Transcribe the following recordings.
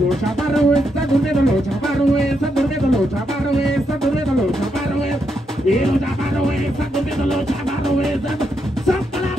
Los chaparros están durmiendo, los durmiendo, los durmiendo, los los durmiendo, los.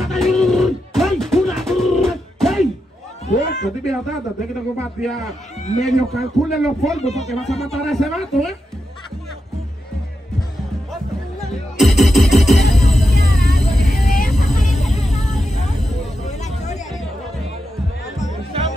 ¡Ay! ¡Ay! Pues, calculen los polvos porque vas a matar a ese vato, ¿eh?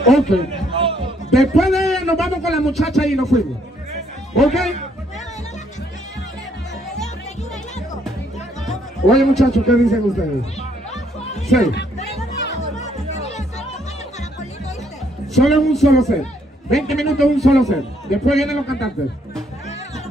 Ok. Después de nos vamos con la muchacha y nos fuimos. ¿Ok? Oye muchachos, ¿qué dicen ustedes? Sí. Solo en un solo set. 20 minutos un solo set. Después vienen los cantantes.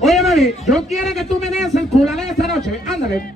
Oye, Mari, yo quiero que tú me des el culale esta noche. Ándale.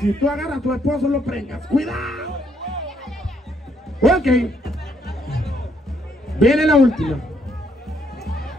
Si tú agarras tu esposo, lo prengas. ¡Cuidado! Ok. Viene la última.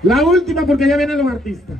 La última porque ya vienen los artistas.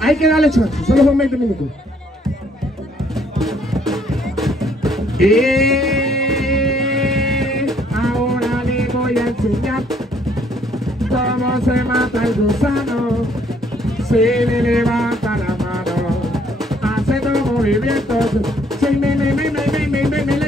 Hay que darle chance, solo son 20 minutos. Y ahora le voy a enseñar cómo se mata el gusano. Se le levanta la mano, haciendo movimientos. Sí, me, me, me, me, me, me, me, me.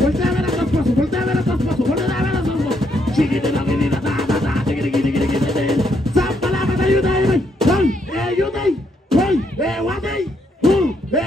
Voltea a ver a tu esposo, voltea a ver a a ver a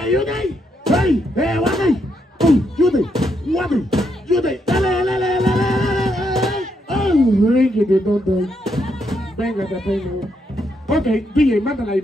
ayude. ¡Hey! Venga. Ok, DJ, mátala ahí.